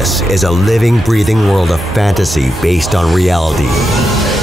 This is a living, breathing world of fantasy based on reality.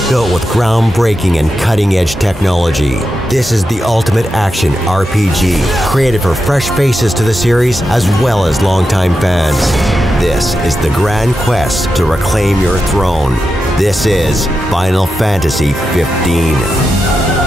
Built with groundbreaking and cutting edge technology, this is the ultimate action RPG, created for fresh faces to the series as well as longtime fans. This is the grand quest to reclaim your throne. This is Final Fantasy 15.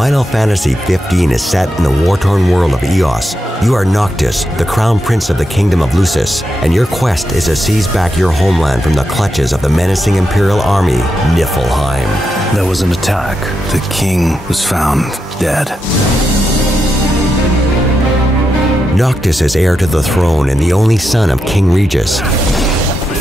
Final Fantasy XV is set in the war-torn world of Eos. You are Noctis, the crown prince of the kingdom of Lucis, and your quest is to seize back your homeland from the clutches of the menacing Imperial army, Niflheim. There was an attack. The king was found dead. Noctis is heir to the throne and the only son of King Regis.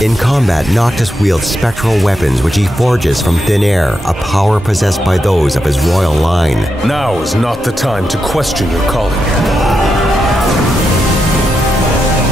In combat, Noctis wields spectral weapons which he forges from thin air, a power possessed by those of his royal line. Now is not the time to question your calling.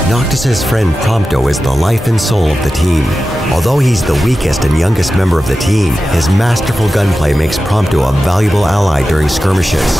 Noctis's friend Prompto is the life and soul of the team. Although he's the weakest and youngest member of the team, his masterful gunplay makes Prompto a valuable ally during skirmishes.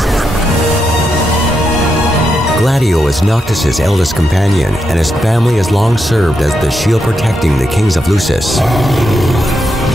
Gladio is Noctis's eldest companion, and his family has long served as the shield protecting the kings of Lucis.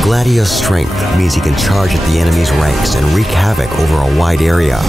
Gladio's strength means he can charge at the enemy's ranks and wreak havoc over a wide area.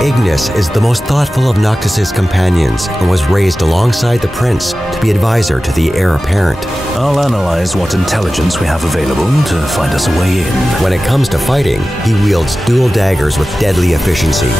Ignis is the most thoughtful of Noctis's companions and was raised alongside the prince to be advisor to the heir apparent. I'll analyze what intelligence we have available to find us a way in. When it comes to fighting, he wields dual daggers with deadly efficiency.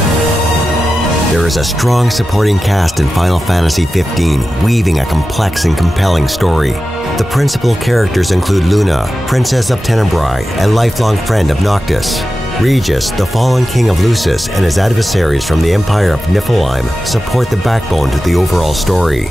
There is a strong supporting cast in Final Fantasy XV, weaving a complex and compelling story. The principal characters include Luna, Princess of Tenebrae, and lifelong friend of Noctis. Regis, the fallen king of Lucis, and his adversaries from the Empire of Niflheim support the backbone to the overall story.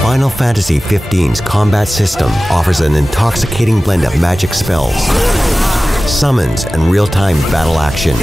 Final Fantasy XV's combat system offers an intoxicating blend of magic spells, summons, and real-time battle action.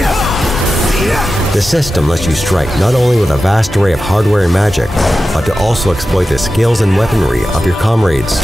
The system lets you strike not only with a vast array of hardware and magic, but to also exploit the skills and weaponry of your comrades.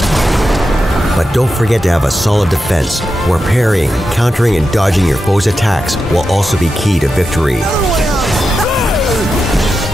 But don't forget to have a solid defense, where parrying, countering, and dodging your foe's attacks will also be key to victory.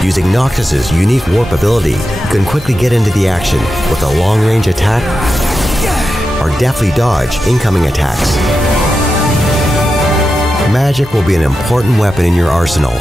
Using Noctis's unique warp ability, you can quickly get into the action with a long-range attack or deftly dodge incoming attacks. Magic will be an important weapon in your arsenal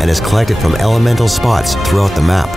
and is collected from elemental spots throughout the map.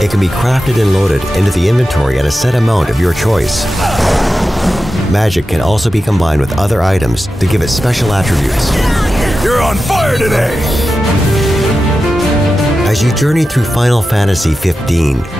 It can be crafted and loaded into the inventory at a set amount of your choice. Magic can also be combined with other items to give it special attributes. You're on fire today! As you journey through Final Fantasy XV,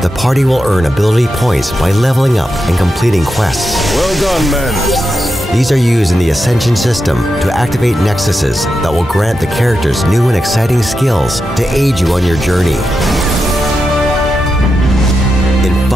the party will earn ability points by leveling up and completing quests. Well done, men. These are used in the Ascension system to activate nexuses that will grant the characters new and exciting skills to aid you on your journey.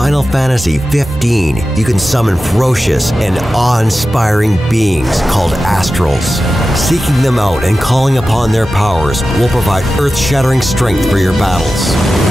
In Final Fantasy XV, you can summon ferocious and awe-inspiring beings called Astrals. Seeking them out and calling upon their powers will provide earth-shattering strength for your battles.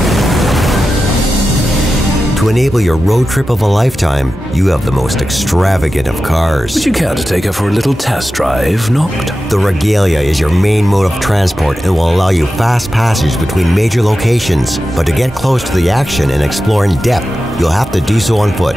To enable your road trip of a lifetime, you have the most extravagant of cars. Would you care to take her for a little test drive, Noct? The Regalia is your main mode of transport and will allow you fast passage between major locations. But to get close to the action and explore in depth, you'll have to do so on foot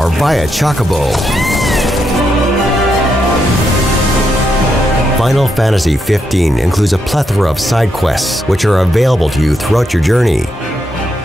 or via Chocobo. Final Fantasy XV includes a plethora of side quests, which are available to you throughout your journey.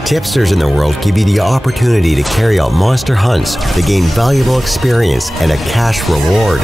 Tipsters in the world give you the opportunity to carry out monster hunts to gain valuable experience and a cash reward.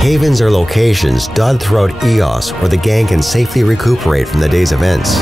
Havens are locations dotted throughout EOS where the gang can safely recuperate from the day's events.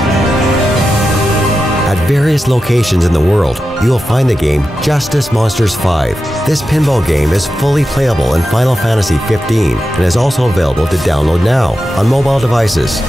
At various locations in the world, you will find the game Justice Monsters 5. This pinball game is fully playable in Final Fantasy XV and is also available to download now on mobile devices.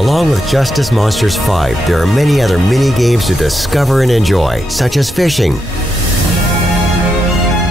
Along with Justice Monsters 5, there are many other mini games to discover and enjoy, such as fishing.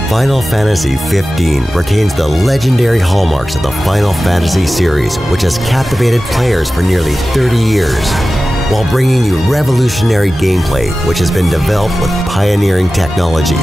Final Fantasy XV retains the legendary hallmarks of the Final Fantasy series, which has captivated players for nearly 30 years, while bringing you revolutionary gameplay, which has been developed with pioneering technology.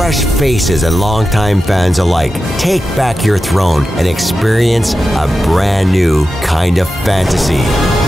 Fresh faces and longtime fans alike, take back your throne and experience a brand new kind of fantasy.